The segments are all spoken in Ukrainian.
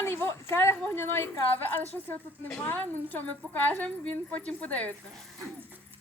червоний во- келих вогняної кави, але щось його тут нема, ну нічого ми покажемо, він потім подивиться.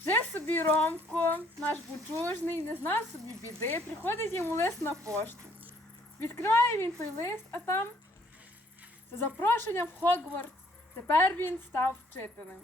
Жив собі Ромко, наш бучужний, не знав собі біди, приходить йому лист на пошту. Відкриває він той лист, а там запрошення в Хогвартс. Тепер він став вчителем.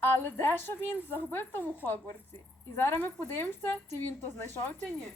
Але де що він загубив в тому Хогвартсі? І зараз ми подивимося, чи він то знайшов, чи ні.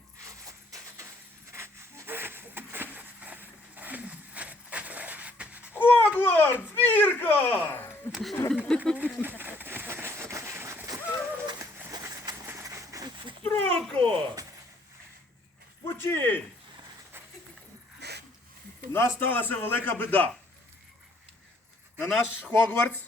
Хогвартс! Вірка! Струнко! У нас сталася велика біда. На наш Хогвартс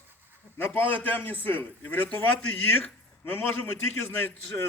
напали темні сили. І врятувати їх ми можемо тільки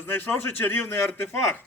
знайшовши чарівний артефакт.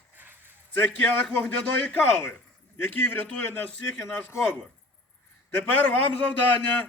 Це келих вогняної кави, який врятує нас всіх і наш Хогвартс. Тепер вам завдання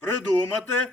придумати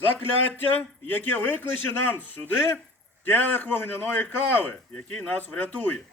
закляття, яке викличе нам сюди келих вогняної кави, який нас врятує.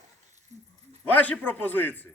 Ваші пропозиції.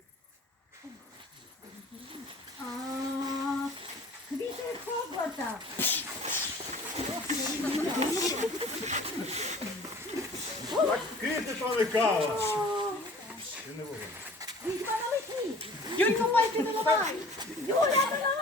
А, Квіти Хогварта. Так кити то не кава. Ти не вогонь. Юлька, пальці не ламай. Юля, не ламай пальці.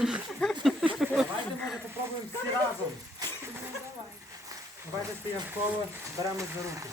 Давайте може попробуємо всі разом. Давайте стоїмо в коло, беремо за руки.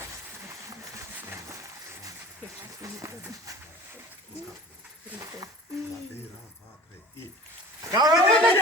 Не